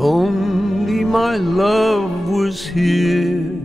only my love was here,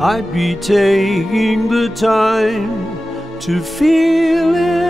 I'd be taking the time to feel it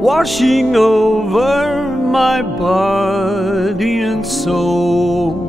washing over my body and soul.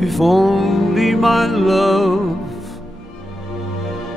If only my love,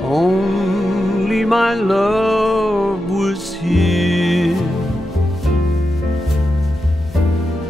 only my love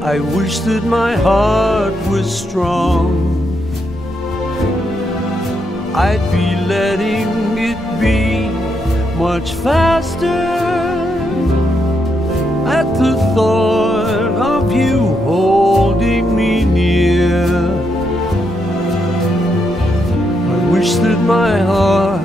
I wish that my heart was strong. I'd be letting it be much faster at the thought of you holding me near. I wish that my heart,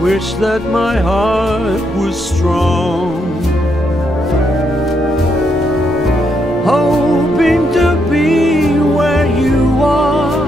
wish that my heart was strong. Hoping to be where you are.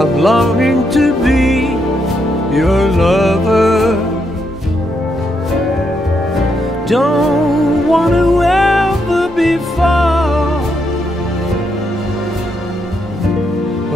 I'm longing to be your lover. Don't want to ever be far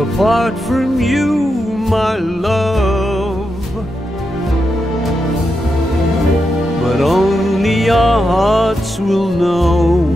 apart from you, my love. Will know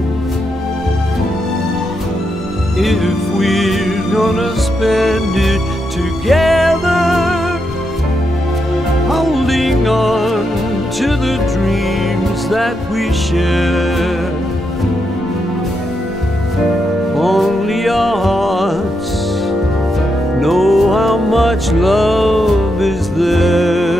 if we're gonna spend it together, holding on to the dreams that we share. Only our hearts know how much love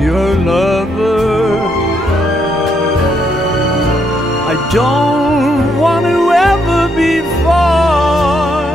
your lover. I don't want to ever be far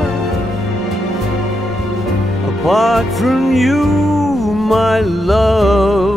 apart from you, my love.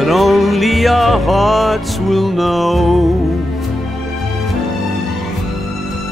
but only our hearts will know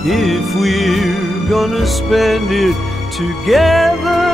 if we're gonna spend it together,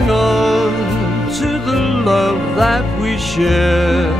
holding on to the love that we share.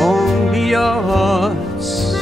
Only our hearts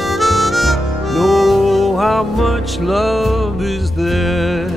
know how much love is there.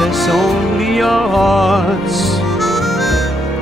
Yes, only our hearts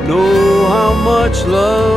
know how much love